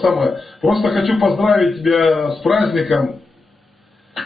самое. Просто хочу поздравить тебя с праздником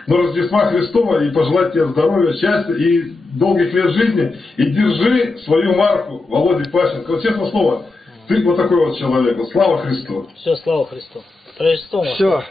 но Рождества Христова и пожелать тебе здоровья, счастья и долгих лет жизни. И держи свою марку, Володя Пащенко. Вот честное слово, ты вот такой вот человек. Слава Христу. Все, слава Христу. Рождество. Все,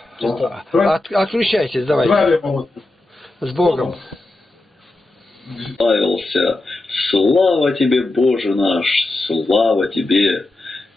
От, отключайтесь, давайте. Здравия, Володя. С Богом. Славился. Слава тебе, Боже наш, слава тебе.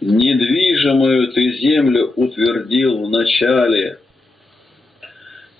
Недвижимую ты землю утвердил в начале,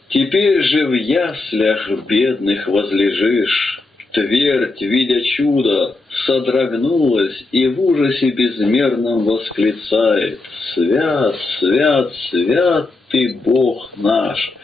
Теперь же в яслях бедных возлежишь, Твердь, видя чудо, содрогнулась И в ужасе безмерном восклицает «Свят, свят, свят ты, Бог наш!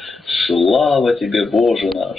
Слава тебе, Боже наш!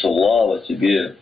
Слава тебе!»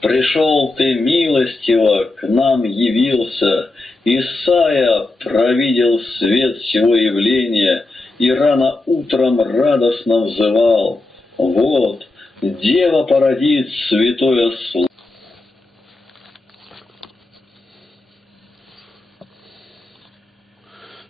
Пришел ты милостиво, к нам явился, Исайя провидел свет всего явления — и рано утром радостно взывал, «Вот, Дева породит святое слово».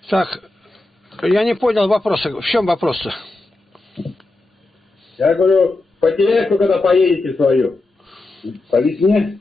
Так, я не понял вопроса. В чем вопрос-то? Я говорю, потеряешь, когда поедете свою? По весне?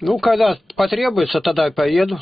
Ну, когда потребуется, тогда и поеду.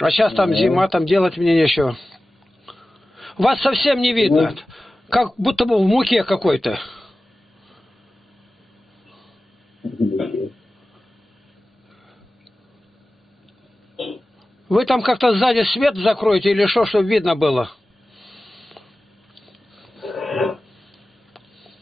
А сейчас там зима, там делать мне нечего. Вас совсем не видно. Вот. Как будто бы в муке какой-то. Вы там как-то сзади свет закроете или что, чтобы видно было?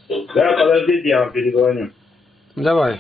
Да, подождите, я вам перезвоню. Давай.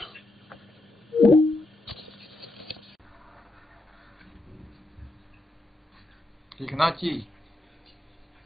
Игнатий.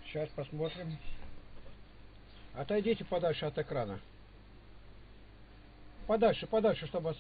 Сейчас посмотрим. Отойдите подальше от экрана. Подальше, подальше, чтобы...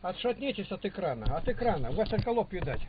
Отшатнитесь от экрана. От экрана. У вас только лоб видать.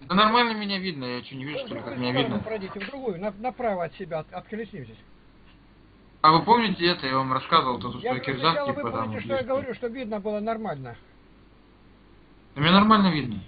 Да нормально меня видно. Я что, не вижу, что ли, как меня видно? Пройдите в другую, на, направо от себя, от, отколеснитесь. А вы помните это? Я вам рассказывал, тут я что Кирзах, типа, вы помните, что я говорю, что видно было нормально. Да меня нормально видно.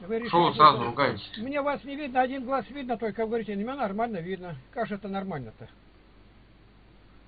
Вы Что вы сразу ругаетесь? Мне вас не видно, один глаз видно, только вы говорите, меня нормально видно. Как же это нормально-то?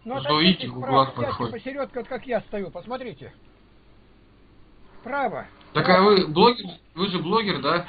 Ну, видите, глаз большой. посередке, вот как я стою, посмотрите. Право. Так а вы блогер, вы же блогер, да?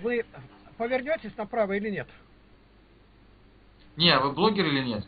Вы повернетесь направо или нет? Не, вы блогер или нет?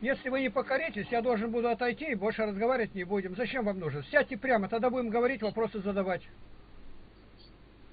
Если вы не покоритесь, я должен буду отойти и больше разговаривать не будем. Зачем вам нужно? Сядьте прямо, тогда будем говорить, вопросы задавать.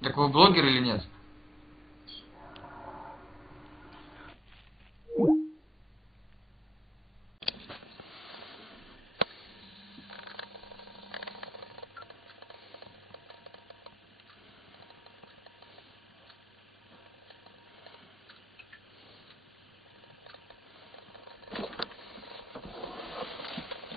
Так вы блогер или нет?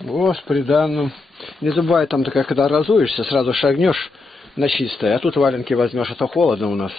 С приданным. Не забывай, там ты когда разуешься, сразу шагнешь на чистое, а тут валенки возьмешь, это холодно у нас.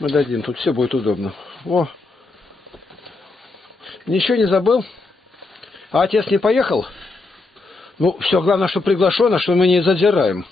Мы дадим, тут все будет удобно. О! Ничего не забыл? А отец не поехал? Ну, все, главное, что приглашено, что мы не задираем.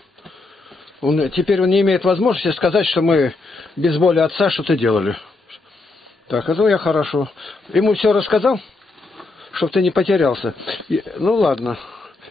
Он, теперь он не имеет возможности сказать, что мы без воли отца что-то делали. Так, это я хорошо. Ему все рассказал? Чтобы ты не потерялся. И, ну ладно,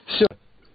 все.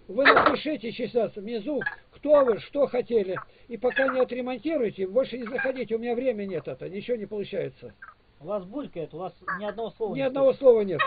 Вы напишите сейчас внизу, кто вы, что хотели. И пока не отремонтируете, больше не заходите, у меня времени нет это, ничего не получается. У вас булькает, у вас ни одного слова Ни одного слова нет.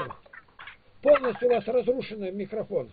Полностью у вас разрушенный микрофон.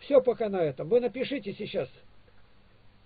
Все пока на этом. Вы напишите сейчас.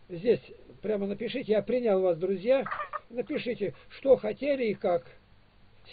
Здесь прямо напишите, я принял вас, друзья. Напишите, что хотели и как.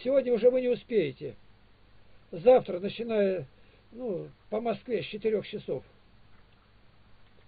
Сегодня уже вы не успеете завтра, начиная ну, по Москве с 4 часов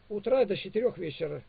утра до 4 вечера.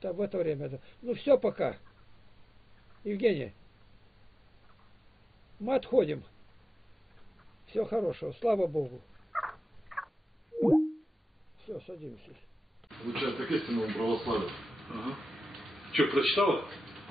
Там в это время. Ну все пока. Евгений, мы отходим. Всего хорошего. Слава Богу. Все, садимся. Получается, как истинному православию. Ага. Что, прочитала?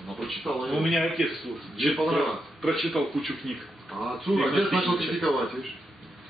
Ну, прочитал У меня отец вот, Мне понравилось. прочитал кучу книг. А отцу отец начал критиковать, видишь?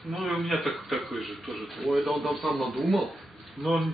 Ну, и у меня так, такой же тоже. Ой, это он там сам надумал. Но он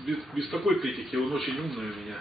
без, без такой критики, он очень умный у меня.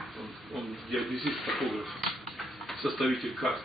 Он, он геодезист, топограф, составитель карт.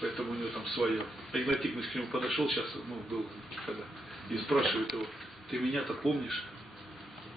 Поэтому у него там свое. А Игнат Тихонович к нему подошел сейчас, ну, был когда, и спрашивает его, ты меня-то помнишь?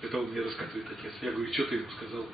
Это он мне рассказывает отец. Я говорю, что ты ему сказал?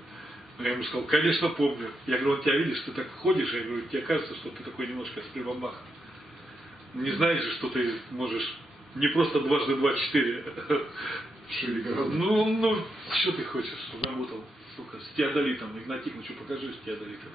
Ну, я ему сказал, конечно, помню. Я говорю, он тебя видишь, ты так ходишь, я говорю, тебе кажется, что ты такой немножко с прибамбах. Не знаешь же, что ты можешь не просто дважды два четыре. Ну, ну, что ты хочешь, работал, сука, с теодолитом, Игнат Тихоновичу покажи с теодолитом.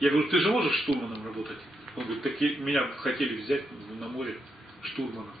Я говорю, ты же можешь штурманом работать? Он говорит, так меня хотели взять на море штурманом.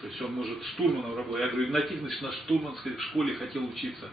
То есть он может штурманом работать. Я говорю, Игнат Тихонович на штурманской школе хотел учиться.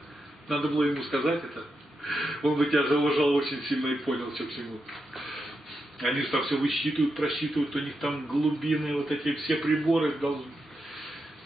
Надо было ему сказать это. Он бы тебя зауважал очень сильно и понял, что к чему. Они же там все высчитывают, просчитывают, у них там глубины, вот эти все приборы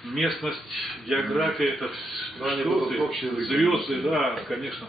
местность, география, это Да, они что будут ты, общий язык звезды, да, конечно.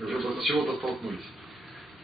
Уже чего-то столкнулись.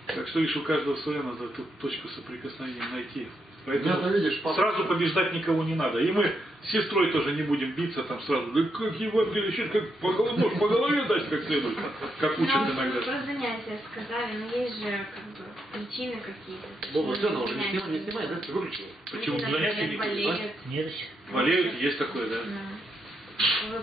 Так что видишь, у каждого своя, надо тут точку соприкосновения найти. Поэтому Меня-то, видишь, папа- сразу побеждать никого не надо. И мы с сестрой тоже не будем биться там сразу. Да как Евангелие, сейчас как по, голове- по голове дать как следует, как учат Нам иногда. про занятия сказали, но есть же как бы причины какие-то. Боба, Почему сцена уже не снимай, не снимай, да? Ты выключил. Почему Люди, занятия не болеют. Нет. Болеют, есть такое, да? Ну, Вы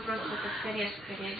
просто как-то резко реагируете.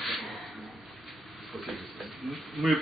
Мы,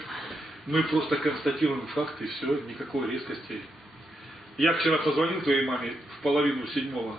мы просто констатируем факты, и все, никакой резкости. Я вчера позвонил твоей маме в половину седьмого,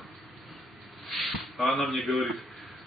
а она мне говорит,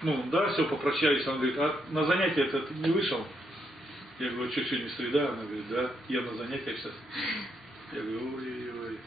ну да, все, попрощались. Она говорит, а на занятие это ты не вышел? Я говорю, что сегодня среда? Она говорит, да, я на занятиях сейчас. Я говорю, ой-ой.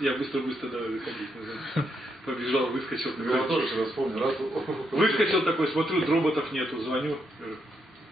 Я быстро-быстро давай выходить. на занятия. Побежал, выскочил. Я тоже вчера вспомнил. Раз... Выскочил такой, смотрю, дроботов нету, звоню. говорю,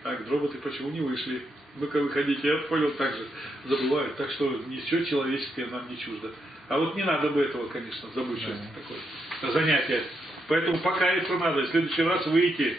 Так, дроботы почему не вышли? Ну-ка выходите, я понял, так же забывают. Так что ничего человеческое нам не чуждо. А вот не надо бы этого, конечно, забывчивости такой. Занятие. Поэтому покаяться надо, и в следующий раз выйти.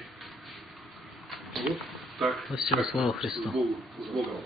Вот так. Ну все, слава Христу. С Богом. С Богом.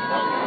Hadi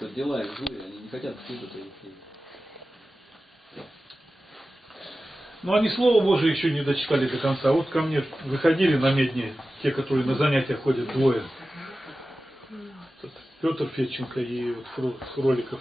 way. дела их злые, они не хотят впитывать их. Но они Слово Божие еще не дочитали до конца. Вот ко мне выходили на медне, те, которые на занятия ходят, двое. Петр Федченко и вот Фроликов.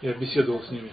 Я беседовал с ними.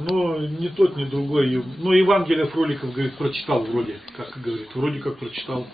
Но ни тот, ни другой. И- Ну, Евангелие Фроликов, говорит, прочитал вроде, как говорит, вроде как прочитал.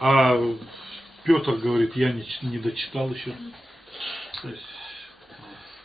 А Петр говорит, я не, не дочитал еще. Есть,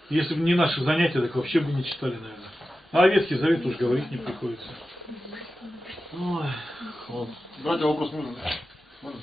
если бы не наши занятия, так вообще бы не читали, наверное. А Ветхий Завет уж говорить не приходится. Ой, вот. Братья, вопрос можно? Можно?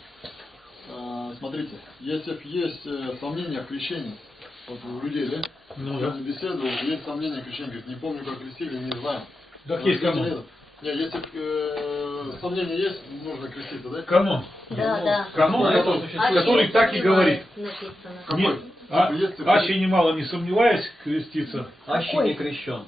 А, смотрите, если есть э, сомнения в крещении, вот у людей, да? Ну Я да. беседовал, есть сомнения в крещении, говорит, не помню, как крестили, не знаю. Так есть Разделите канон. Нет, если э, сомнения есть, нужно креститься, да? Канон. Да, да. Канон, Да, который, это который так и говорит. Написано. Какой? А, аще немало не сомневаясь, креститься, Аще не крещен.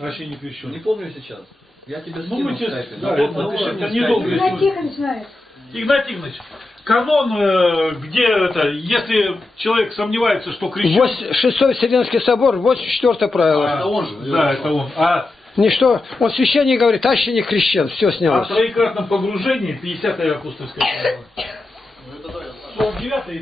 Аще не крещен. Не помню сейчас. Я тебе Ну, скину мы в тебе- скайпе. да, Ну, это вот, напиши, вот, это в недолго скайпе. история. Игнат Игнатьевич, канон, э, где это, если человек сомневается, что крещен... Вось- Шестой Вселенский собор, 84 правило. Это он же. Да, это он. А Ничто, он священник говорит, аще не крещен, все о снялось. троекратном погружении, 50-е апостольское правило. Ну, это да, я знаю. 49 и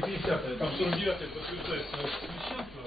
50 там 49 подтверждается священство,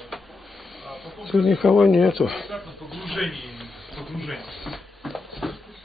а Тут никого нету. погружении, погружение.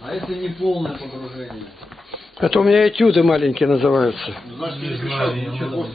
А это не полное погружение. Это у меня этюды маленькие называются. Значит, Не не знаю, Ну, Бог.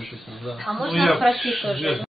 да, да. А Ну, можно я- спросить тоже?